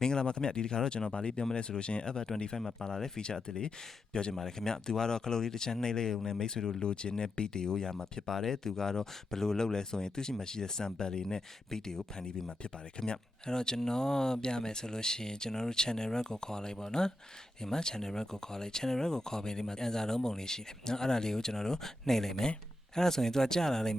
မင်္ဂလာပါခင်ဗျဒီတစ်ခါတော့ကျွန်တော်ဗာလေးပြောမလဲဆိုလို့ရှိရင် FR25 မှာပါလာတဲ့ feature အသစ်လေးပြောချင်ပါတယ်ခင်ဗျသူကတော့ခလုတ်လေးတစ်ချမ်းနှိမ့်လိုက်ရုံနဲ့မိတ်ဆွေတို့လိုချင်တဲ့ beat တွေကိုရမှာဖြစ်ပါတယ်သူကတော့ဘယ်လိုလုပ်လဲဆိုရင်သူရှိမှရှိတဲ့ sample တွေနဲ့ beat တွေကိုဖန်တီးပေးမှာဖြစ်ပါတယ်ခင်ဗျအဲ့တော့ကျွန်တော်ပြမယ်ဆိုလို့ရှိရင်ကျွန်တော်တို့ channel red ကိုခေါ်လိုက်ပါတော့ဒီမှာ channel red ကိုခေါ်လိုက် channel red ကိုခေါ်ပြီးဒီမှာ answer လုံးပုံလေးရှိတယ်နော်အဲ့ဒါလေးကိုကျွန်တော်တို့နှိပ်လိုက်မယ်အဲ့ဒါဆိုရင်သူကကြာလာလိမ့်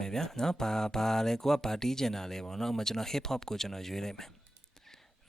မယ်ဗျာနော်ဘာဘာလဲကိုကဘာတီးကျင်တာလဲပေါ့နော်ဥပမာကျွန်တော် hip hop ကိုကျွန်တော်ရွေးလိုက်မယ်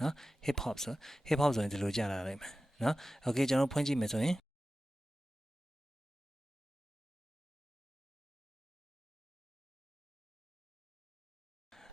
နော် hip hop ဆို hip hop ဆိုရင်ဒီလိုကြာလာလိမ့်မယ်နော် okay ကျွန်တော်ဖွင့်ကြည့်မယ်ဆိုရင်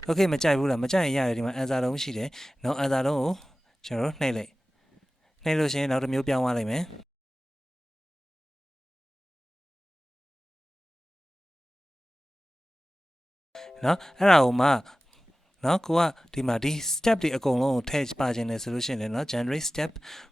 โอเคမကြိုက်ဘူးလားမကြိုက်ရင်ရတယ်ဒီမှာ answer လုံးရှိတယ်เนาะ answer လုံးကိုကျွန်တော်တို့နှိပ်လိုက်နှိပ်လို့ရှိရင်နောက်တစ်မျိုးပြောင်းသွားလိမ့်မယ်เนาะအဲ့ဒါကိုမှ เนาะကိုကဒီမှာဒီ step တွေအကုန်လုံးကိုထည့်ပါခြင်းလဲဆိုလို့ရှိရင်လည်းเนาะ generate step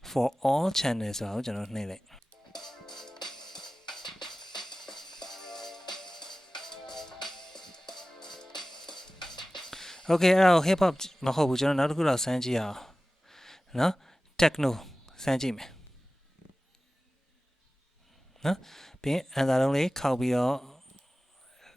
for all channels ဆိုတော့ကျွန်တော်နှိပ်လိုက် โอเคအဲ့ဒါကို hip hop မဟုတ်ဘူးကျွန်တော်နောက်တစ်ခုတော့စမ်းကြည့်အောင်နော် techno စမ်းကြည့်မယ်နော်ပြီးရင်အန်စာလုံးလေးခောက်ပြီးတော့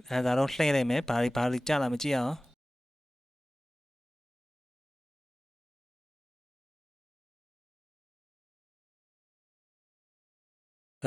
အန်စာလုံးလှည့်လိုက်မယ်ဘာတွေဘာတွေကြာလာမကြည့်အောင်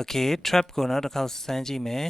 โอเค trap ကိုနောက်တစ်ခေါက်စမ်းကြည့်မယ်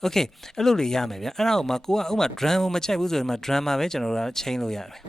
โอเคအဲ့လိုလေးရမယ်ဗျအဲ့ဒါကိုမှကိုကဥမာ drum ကိုမချိုက်ဘူးဆိုရင်မှ drum မှာပဲကျွန်တော်တို့ကချိန်လို့ရတယ်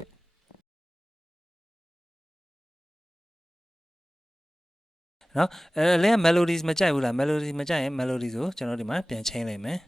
နော်အဲလည်း melodies မကြိုက်ဘူးလား melodies မကြိုက်ရင် melodies ကိုကျွန်တော်ဒီမှာပြန်ချိန်လိုက်မယ်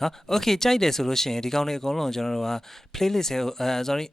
ဟာ okay ကြိုက်တယ်ဆိုလို့ရှိရင်ဒီကောင်တွေအကုန်လုံးကိုကျွန်တော်တို့က playlist ကိုအဲ sorry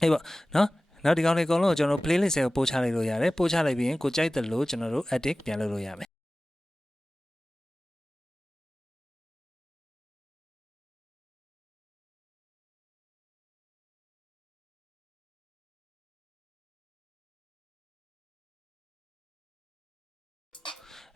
ဟေးပေါ့နော်နောက်ဒီကောင်တွေအကုန်လုံးကိုကျွန်တော်တို့ playlist ကိုပို့ချလိုက်လို့ရတယ်ပို့ချလိုက်ပြီးရင်ကိုကြိုက်တယ်လို့ကျွန်တော်တို့ edit ပြန်လုပ်လို့ရမယ်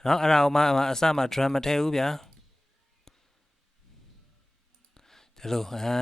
နော်အဲ့ဒါကိုမှအအစမှ drum မထည့်ဘူးဗျာ ဒီလိုအာ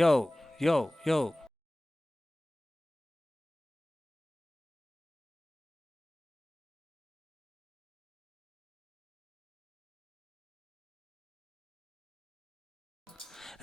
yo yo yo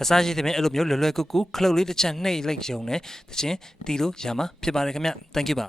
အစားရှိတဲ့ပြင်အဲ့လိုမျိုးလွယ်လွယ်ကူကူခလုတ်လေးတစ်ချက်နှိပ်လိုက်ရုံနဲ့တချင်းတီလို့ရမှာဖြစ်ပါတယ်ခင်ဗျ thank you ပါ